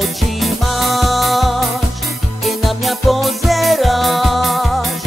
oči máš, keď na mňa pozeráš.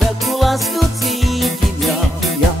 Veľkú lásku cítim ja, ja,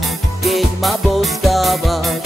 keď ma boskávaš.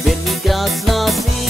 Veľmi krásna si,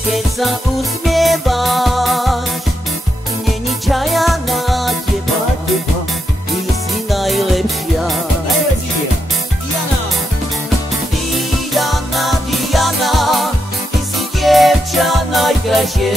keď sa usmievaš. Posłuchaj się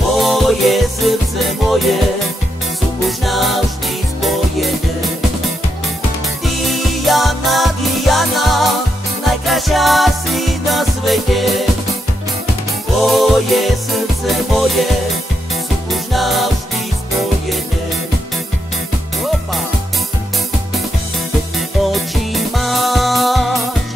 Moje serce moje Słuchaj nasz nic pojedy. Diana, Diana Najkrasza si na świecie. Twoje serce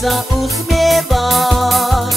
sa usmievaš.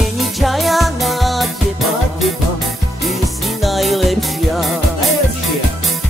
Není čaja na teba, teba, ty si najlepšia. Najlepšie.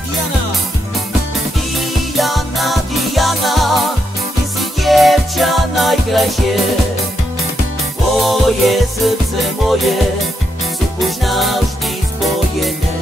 Diana. Diana, Diana, ty si dievča najkrajšie. Tvoje srdce moje sú už navždy spojené.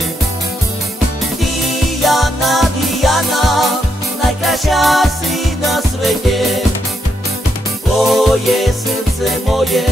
Diana, Diana, najkrajšia si. twoje serce moje,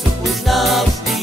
słuchaj nas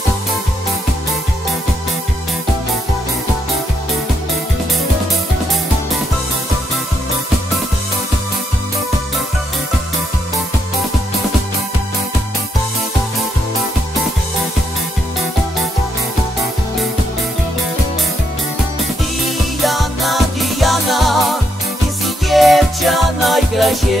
życia najgra się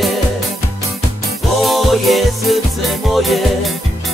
Twoje serce moje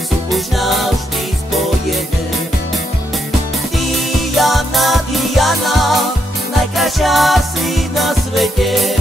Słuchaj nasz dziś pojemy Diana, Diana Najkrasia si na świecie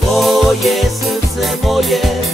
Twoje serce moje